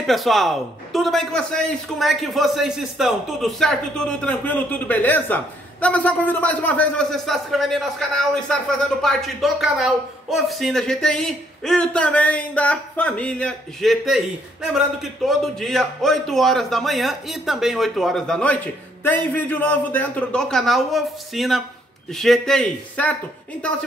aí, pessoal? Tudo bem com vocês? Como é que vocês estão? Tudo certo? Tudo tranquilo? Tudo beleza? Então, só convido mais uma vez você estar se inscrevendo em nosso canal e estar fazendo parte do canal Oficina GTI e também da família GTI. Lembrando que todo dia, 8 horas da manhã e também 8 horas da noite, tem vídeo novo dentro do canal Oficina GTI. GTI, certo? Então se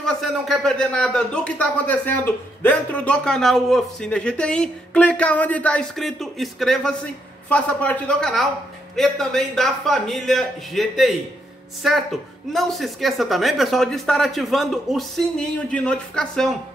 você não quer perder nada do que está acontecendo dentro do canal Oficina GTI, clica onde está escrito inscreva-se, faça parte do canal e também da família GTI, certo? Não se esqueça também, pessoal, de estar ativando o sininho de notificação.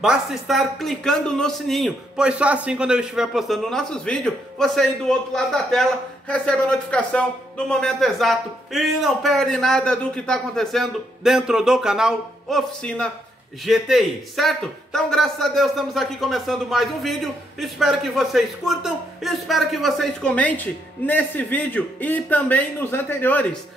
Basta estar clicando no sininho, pois só assim quando eu estiver postando nossos vídeos, você aí do outro lado da tela recebe a notificação no momento exato e não perde nada do que está acontecendo dentro do canal Oficina GTI, certo? Então, graças a Deus, estamos aqui começando mais um vídeo. Espero que vocês curtam, espero que vocês comentem nesse vídeo e também nos anteriores.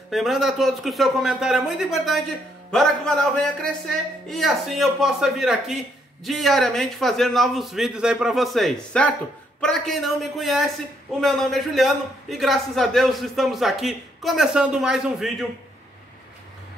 Lembrando a todos que o seu comentário é muito importante para que o canal venha crescer e assim eu possa vir aqui diariamente fazer novos vídeos aí para vocês, certo? Para quem não me conhece, o meu nome é Juliano e graças a Deus estamos aqui começando mais um vídeo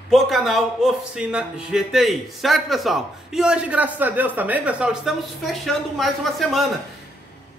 pro canal Oficina GTI, certo pessoal? E hoje, graças a Deus também, pessoal, estamos fechando mais uma semana.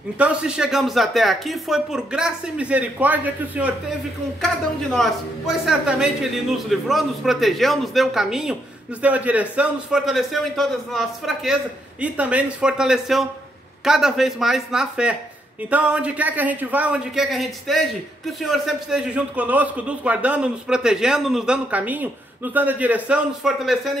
Então, se chegamos até aqui, foi por graça e misericórdia que o Senhor teve com cada um de nós, pois certamente Ele nos livrou, nos protegeu, nos deu o caminho, nos deu a direção, nos fortaleceu em todas as nossas fraquezas e também nos fortaleceu cada vez mais na fé. Então, onde quer que a gente vá, onde quer que a gente esteja, que o Senhor sempre esteja junto conosco, nos guardando, nos protegendo, nos dando caminho, nos dando a direção, nos fortalecendo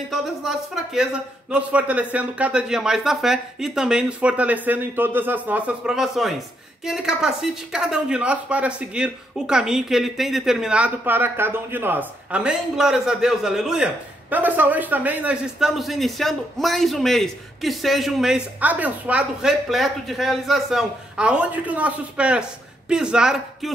em todas as nossas fraquezas, nos fortalecendo cada dia mais na fé e também nos fortalecendo em todas as nossas provações. Que Ele capacite cada um de nós para seguir o caminho que Ele tem determinado para cada um de nós. Amém? Glórias a Deus, aleluia! Então, pessoal, hoje também nós estamos iniciando mais um mês, que seja um mês abençoado, repleto de realização, aonde que os nossos pés pisar, que o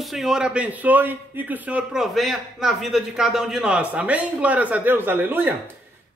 Senhor abençoe e que o Senhor provenha na vida de cada um de nós. Amém? Glórias a Deus, aleluia!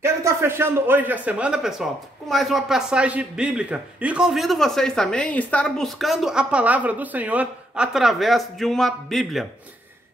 Quero estar fechando hoje a semana, pessoal, com mais uma passagem bíblica. E convido vocês também a estar buscando a palavra do Senhor através de uma Bíblia.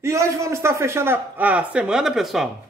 E hoje vamos estar fechando a, a semana, pessoal,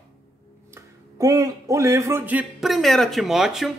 com o livro de 1 Timóteo,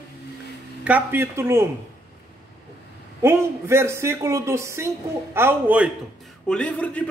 capítulo 1, versículo do 5 ao 8. O livro de 1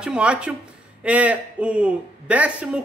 Timóteo é o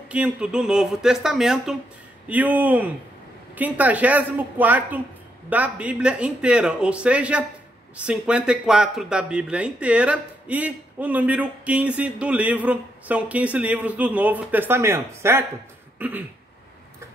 15 do Novo Testamento e o 54 da Bíblia inteira, ou seja, 54 da Bíblia inteira e o número 15 do livro, são 15 livros do Novo Testamento, certo?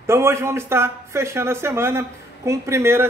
Então hoje vamos estar fechando a semana com 1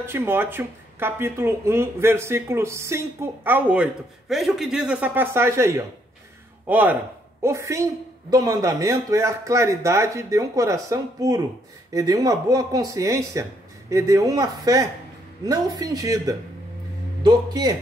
Timóteo, capítulo 1, versículo 5 ao 8. Veja o que diz essa passagem aí, ó. Ora, o fim do mandamento é a claridade de um coração puro, e de uma boa consciência, e de uma fé não fingida, do que,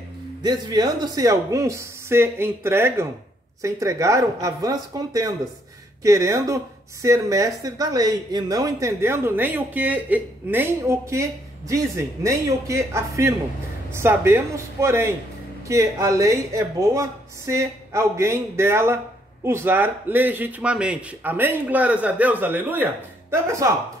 desviando-se alguns, se entregam, se entregaram a vãs contendas, querendo ser mestre da lei e não entendendo nem o que nem o que dizem, nem o que afirmam. Sabemos, porém, que a lei é boa se alguém dela usar legitimamente. Amém? Glórias a Deus, aleluia. Então, pessoal,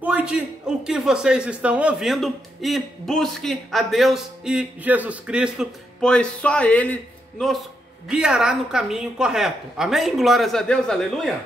cuide o que vocês estão ouvindo e busque a Deus e Jesus Cristo, pois só ele nos guiará no caminho correto. Amém? Glórias a Deus, aleluia.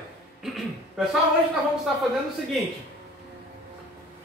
Pessoal, hoje nós vamos estar fazendo o seguinte: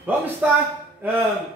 vamos estar uh,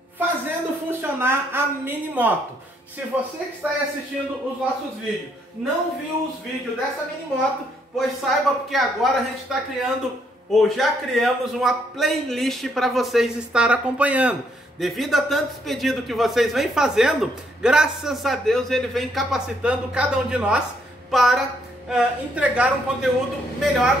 fazendo funcionar a mini moto. Se você que está assistindo os nossos vídeos não viu os vídeos dessa mini moto, pois saiba porque agora a gente está criando ou já criamos uma playlist para vocês estar acompanhando. Devido a tantos pedidos que vocês vêm fazendo, graças a Deus ele vem capacitando cada um de nós para uh, entregar um conteúdo melhor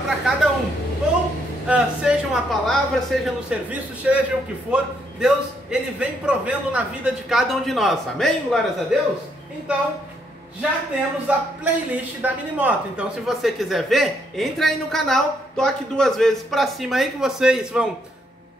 para cada um. Ou uh, seja uma palavra, seja no serviço, seja o que for, Deus ele vem provendo na vida de cada um de nós. Amém? Glórias a Deus? Então, já temos a playlist da Minimoto. Então, se você quiser ver, entre aí no canal, toque duas vezes para cima aí que vocês vão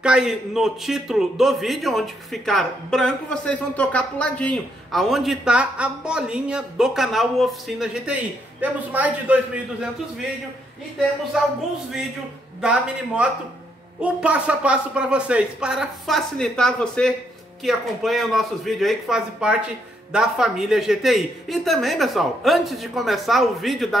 cair no título do vídeo, onde ficar branco, vocês vão tocar pro ladinho, aonde está a bolinha do canal Oficina GTI. Temos mais de 2.200 vídeos e temos alguns vídeos da Minimoto, o passo a passo para vocês, para facilitar você que acompanha os nossos vídeos aí, que faz parte da família GTI. E também, pessoal, antes de começar o vídeo da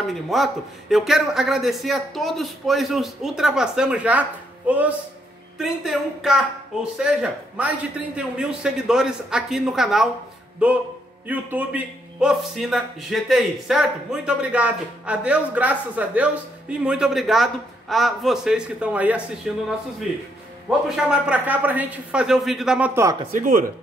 Minimoto, eu quero agradecer a todos, pois ultrapassamos já os 31k, ou seja, mais de 31 mil seguidores aqui no canal do YouTube Oficina GTI, certo? Muito obrigado a Deus, graças a Deus e muito obrigado a vocês que estão aí assistindo nossos vídeos. Vou puxar mais para cá para a gente fazer o vídeo da motoca, segura.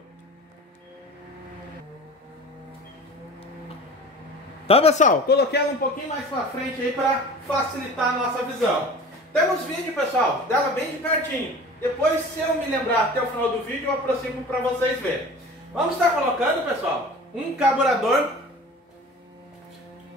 Tá pessoal, coloquei ela um pouquinho mais para frente aí para facilitar a nossa visão. Temos vídeo pessoal, dela bem de pertinho. Depois, se eu me lembrar até o final do vídeo, eu aproximo para vocês verem. Vamos estar colocando, pessoal, um carburador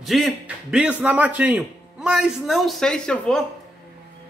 de bis na motinho. Mas não sei se eu vou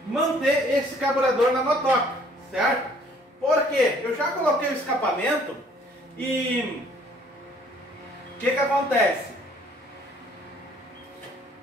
manter esse carburador na motoca, certo? Porque eu já coloquei o escapamento e o que que acontece?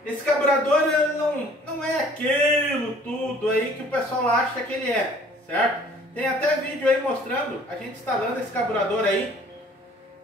Esse carburador não, não é aquilo tudo aí que o pessoal acha que ele é certo? Tem até vídeo aí mostrando a gente instalando esse carburador aí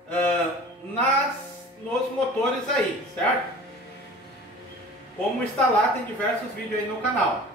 uh, nas, nos motores aí, certo? Como instalar, tem diversos vídeos aí no canal.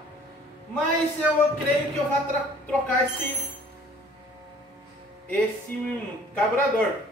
Mas eu creio que eu vou trocar esse, esse um, carburador.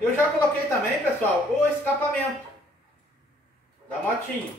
Eu já coloquei também, pessoal, o escapamento da motinha.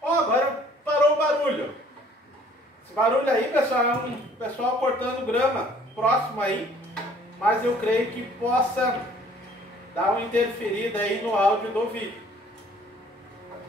Oh, agora parou o barulho. Esse barulho aí, pessoal, é um pessoal cortando grama próximo aí, mas eu creio que possa dar uma interferida aí no áudio do vídeo.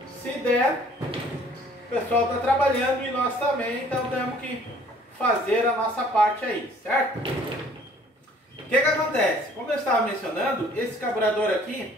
Se der, o pessoal está trabalhando e nós também, então temos que fazer a nossa parte aí, certo? O que que acontece? Como eu estava mencionando, esse carburador aqui,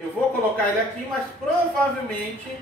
eu vou colocar ele aqui, mas provavelmente,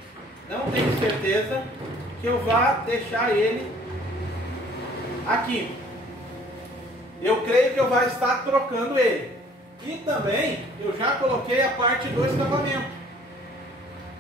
não tenho certeza, que eu vá deixar ele aqui. Eu creio que eu vou estar trocando ele. E também eu já coloquei a parte do escapamento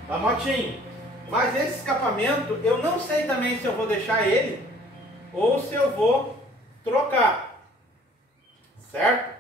da motinho. Mas esse escapamento eu não sei também se eu vou deixar ele ou se eu vou trocar. Certo?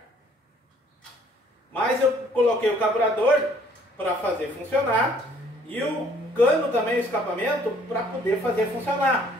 Mas eu coloquei o carburador para fazer funcionar e o cano também, o escapamento, para poder fazer funcionar.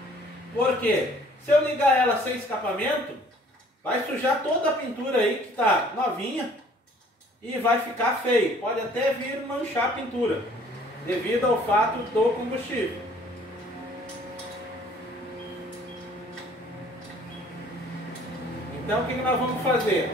Por quê? Se eu ligar ela sem escapamento, vai sujar toda a pintura aí que está novinha e vai ficar feio. Pode até vir manchar a pintura, devido ao fato do combustível. Então o que nós vamos fazer?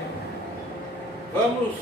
Vamos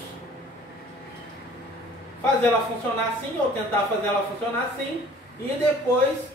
fazer ela funcionar assim, ou tentar fazer ela funcionar assim, e depois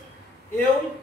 eu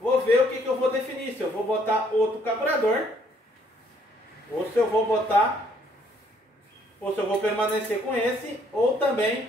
vou ver o que, que eu vou definir. Se eu vou botar outro carburador, ou se eu vou botar, ou se eu vou permanecer com esse, ou também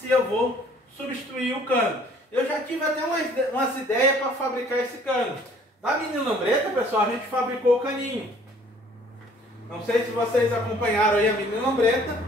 se eu vou substituir o cano. Eu já tive até umas, umas ideias para fabricar esse cano. Da mini lambreta, pessoal, a gente fabricou o caninho. Não sei se vocês acompanharam aí a mini lambreta,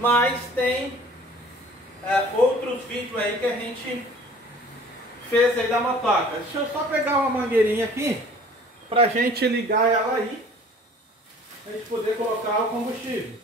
mas tem é, outros vídeos aí que a gente fez aí da motoca. Deixa eu só pegar uma mangueirinha aqui pra gente ligar ela aí. Pra gente poder colocar o combustível.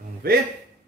Vamos ver?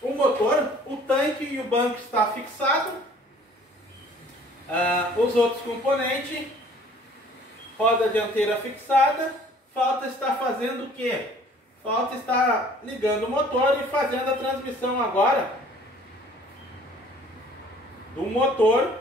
O motor, o tanque e o banco está fixado. Ah, os outros componentes, roda dianteira fixada, falta estar fazendo o que? Falta estar ligando o motor e fazendo a transmissão agora do motor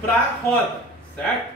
para a roda, certo?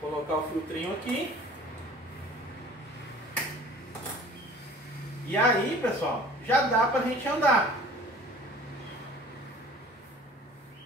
Vou colocar o filtrinho aqui. E aí, pessoal, já dá para a gente andar.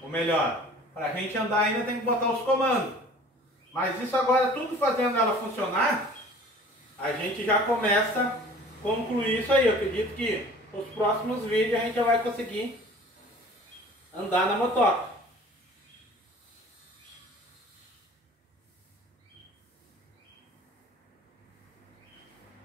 Ou melhor, para a gente andar ainda tem que botar os comandos. Mas isso agora, tudo fazendo ela funcionar, a gente já começa a concluir isso aí. Eu acredito que os próximos vídeos a gente já vai conseguir andar na motoca.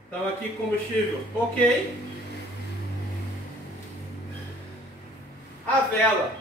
Então aqui combustível, ok. A vela,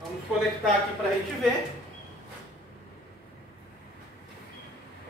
vamos conectar aqui para a gente ver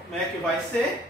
como é que vai ser.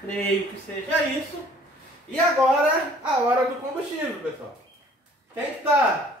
Creio que seja isso. E agora, a hora do combustível, pessoal. Quem que tá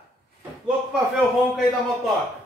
louco para ver o ronco aí da motoca?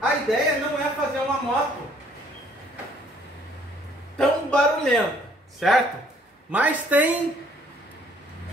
A ideia não é fazer uma moto tão barulhenta, certo? Mas tem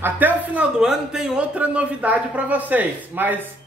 até o final do ano tem outra novidade para vocês, mas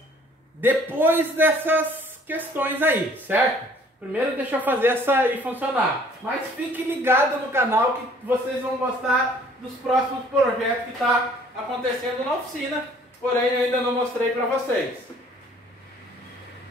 depois dessas questões aí, certo? Primeiro deixa eu fazer essa aí funcionar. Mas fique ligado no canal que vocês vão gostar dos próximos projetos que está acontecendo na oficina. Porém, ainda não mostrei para vocês.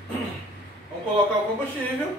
Vamos colocar o combustível.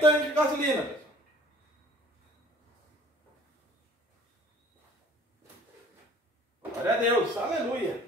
Tanque de gasolina. Glória a Deus, aleluia.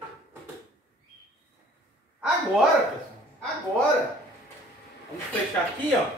Agora, pessoal, agora, vamos fechar aqui, ó,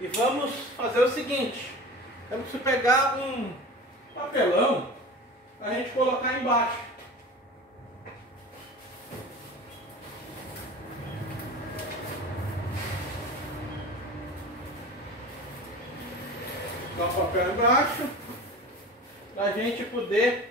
e vamos fazer o seguinte. Temos que pegar um papelão para a gente colocar embaixo. Dá o papel embaixo. Para a gente poder,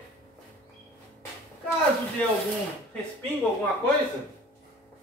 caso de algum respingo, alguma coisa,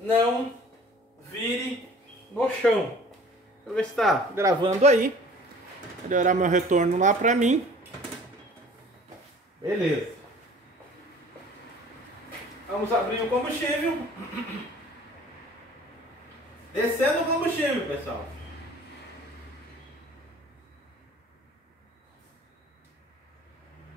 não vire no chão. Deixa eu ver se está gravando aí. Melhorar meu retorno lá para mim. Beleza. Vamos abrir o combustível. Descendo o combustível, pessoal.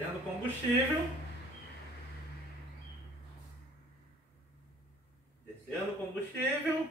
Tendo combustível. Descendo combustível.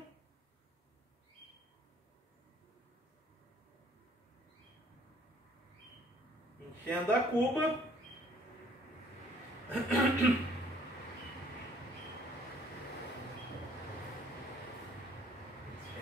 Enchendo a cuba.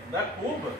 Enchendo a cuba.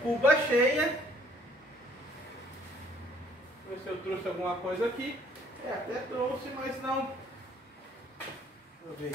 Cuba cheia se eu trouxe alguma coisa aqui. É, até trouxe, mas não. Deixa eu ver.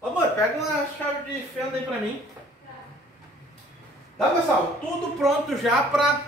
Ô, amor, pega uma chave de fenda aí pra mim. Tá, pessoal? Tudo pronto já pra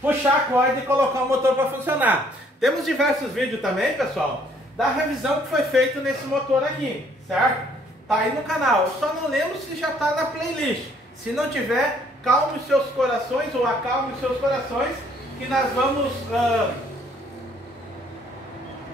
puxar a corda e colocar o motor para funcionar. Temos diversos vídeos também, pessoal, da revisão que foi feita nesse motor aqui, certo? Tá aí no canal. Só não lembro se já tá na playlist. Se não tiver, calme os seus corações, ou acalme os seus corações, que nós vamos uh,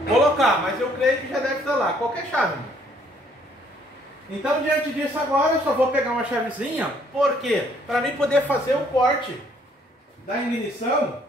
colocar, mas eu creio que já deve estar lá, qualquer chave. Então, diante disso agora, eu só vou pegar uma chavezinha, porque para mim poder fazer o corte da ignição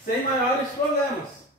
sem maiores problemas.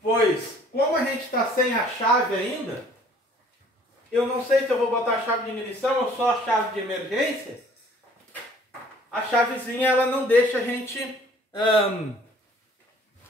Pois, como a gente está sem a chave ainda, eu não sei se eu vou botar a chave de ignição ou só a chave de emergência, a chavezinha ela não deixa a gente um,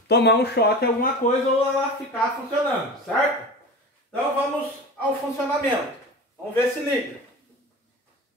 tomar um choque alguma coisa ou ela ficar funcionando, certo? Então vamos ao funcionamento. Vamos ver se liga.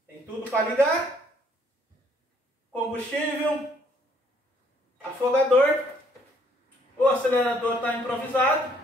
Tem tudo para ligar. Combustível. Afogador. O acelerador está improvisado.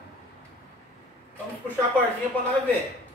Vamos puxar a cordinha para nós ver.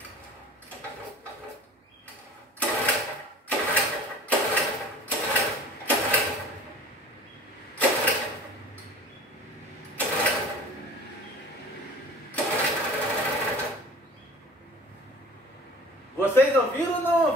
Vocês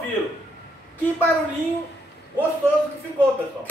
ouviram? Que barulhinho gostoso que ficou, pessoal.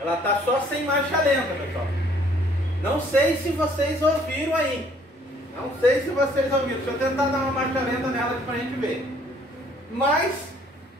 Ela tá só sem marcha lenta, pessoal. Não sei se vocês ouviram aí. Não sei se vocês ouviram. Deixa eu tentar dar uma marcha lenta nela pra gente ver. Mas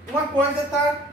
uma coisa está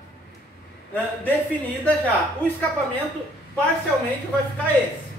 uh, definida já. O escapamento parcialmente vai ficar esse.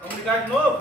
Vamos ligar de novo?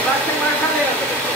Agora tem marcha lenta, pessoal.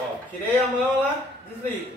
Ó, tirei a mão lá, desliga.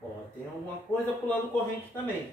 Ó, tem alguma coisa pulando corrente também.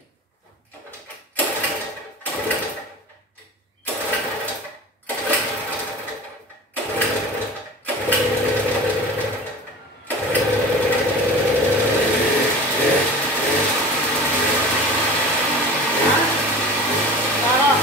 Ah,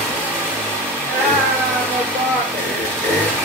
ah, meu toque.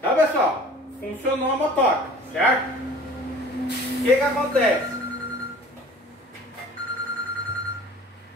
Tá, pessoal? Funcionou a motoca, certo? O que que acontece?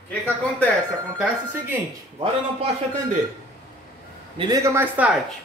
O que que acontece? Acontece o seguinte, agora eu não posso te atender. Me liga mais tarde.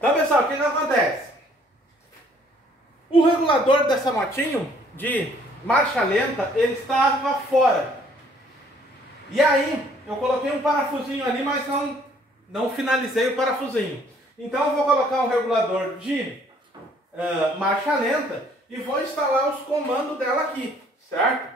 Tá, pessoal, o que que acontece? O regulador dessa motinho de marcha lenta, ele estava fora. E aí, eu coloquei um parafusinho ali, mas não, não finalizei o parafusinho. Então eu vou colocar um regulador de ah, marcha lenta e vou instalar os comandos dela aqui, certo?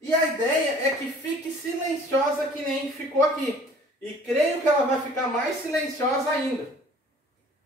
E a ideia é que fique silenciosa que nem ficou aqui. E creio que ela vai ficar mais silenciosa ainda.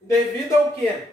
Devido ao quê?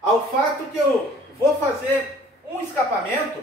Ao fato que eu vou fazer um escapamento,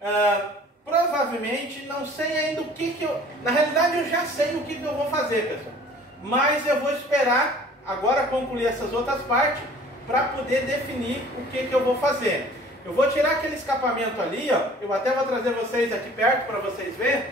ah, provavelmente não sei ainda o que que eu... Na realidade eu já sei o que que eu vou fazer, pessoal. Mas eu vou esperar agora concluir essas outras partes para poder definir o que que eu vou fazer. Eu vou tirar aquele escapamento ali, ó. Eu até vou trazer vocês aqui perto para vocês verem.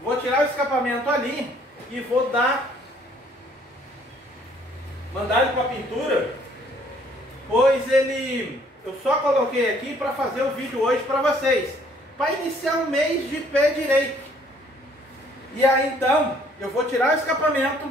Vou tirar o escapamento ali e vou dar mandar ele para pintura, pois ele eu só coloquei aqui para fazer o vídeo hoje para vocês, para iniciar o mês de pé direito. E aí então eu vou tirar o escapamento,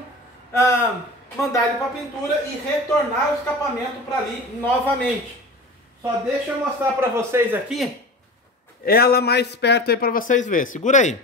ah, mandar ele para pintura e retornar o escapamento para ali novamente. Só deixa eu mostrar para vocês aqui ela mais perto aí para vocês verem. Segura aí.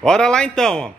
Bora lá então, ó.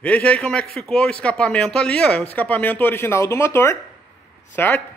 Veja aí como é que ficou o escapamento ali, ó, o escapamento original do motor, certo?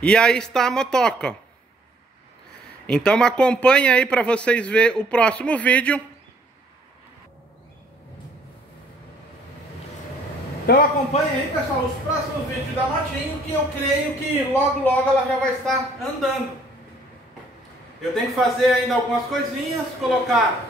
E aí está a motoca. Então acompanhe aí para vocês ver o próximo vídeo. Então acompanhe aí, pessoal, os próximos vídeos da motinho, que eu creio que logo logo ela já vai estar andando. Eu tenho que fazer ainda algumas coisinhas, colocar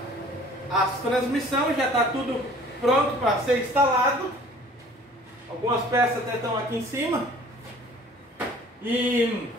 as transmissões, já está tudo pronto para ser instalado. Algumas peças até estão aqui em cima. E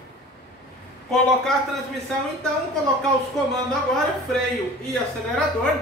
colocar a transmissão, então, colocar os comandos agora, freio e acelerador,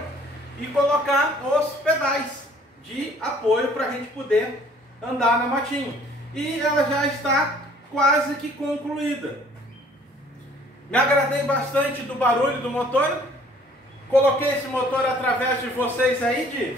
e colocar os pedais de apoio para a gente poder andar na motinho. E ela já está quase que concluída. Me agradei bastante do barulho do motor. Coloquei esse motor através de vocês aí, de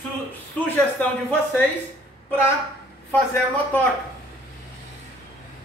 su sugestão de vocês, para fazer a motoca.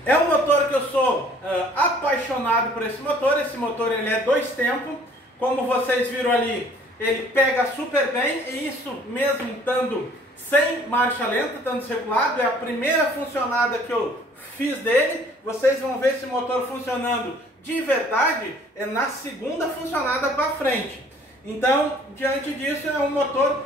É um motor que eu sou uh, apaixonado por esse motor. Esse motor ele é dois tempos. Como vocês viram ali, ele pega super bem e isso mesmo estando sem marcha lenta, estando regulado. É a primeira funcionada que eu fiz dele. Vocês vão ver esse motor funcionando de verdade é na segunda funcionada para frente. Então, diante disso, é um motor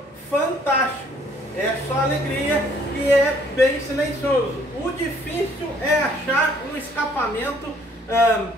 fantástico. É só alegria e é bem silencioso. O difícil é achar um escapamento um,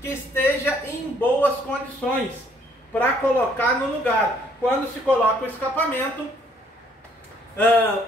que esteja em boas condições para colocar no lugar. Quando se coloca o escapamento uh,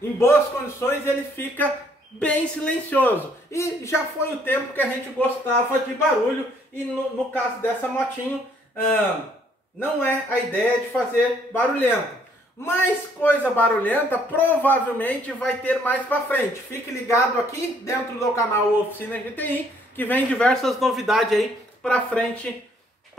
em boas condições, ele fica bem silencioso. E já foi o tempo que a gente gostava de barulho e no, no caso dessa motinho uh, não é a ideia de fazer barulhento. Mais coisa barulhenta provavelmente vai ter mais para frente. Fique ligado aqui dentro do canal Oficina GTI que vem diversas novidades aí para frente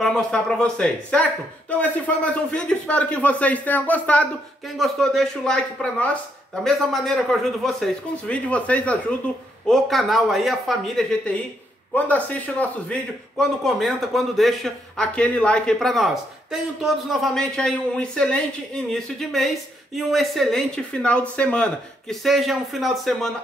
para mostrar para vocês, certo? Então esse foi mais um vídeo, espero que vocês tenham gostado. Quem gostou deixa o like para nós. Da mesma maneira que eu ajudo vocês com os vídeos, vocês ajudam o canal aí, a família GTI quando assiste nossos vídeos, quando comenta, quando deixa aquele like aí para nós. Tenham todos novamente aí um excelente início de mês e um excelente final de semana. Que seja um final de semana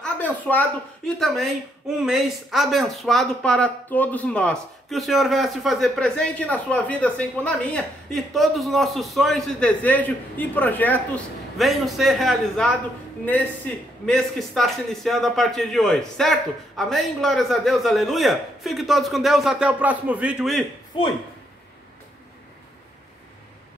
abençoado e também um mês abençoado para todos nós. Que o Senhor venha se fazer presente na sua vida, assim como na minha, e todos os nossos sonhos e desejos e projetos venham ser realizados nesse mês que está se iniciando a partir de hoje, certo? Amém? Glórias a Deus, aleluia! Fiquem todos com Deus, até o próximo vídeo e fui!